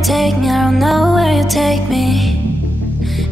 you take me, I don't know where you take me.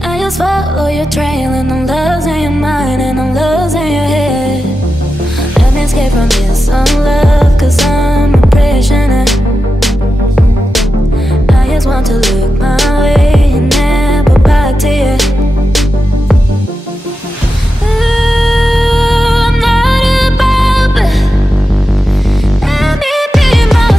I just follow your trail and I'm losing your mind and I'm losing your head. Let me escape from this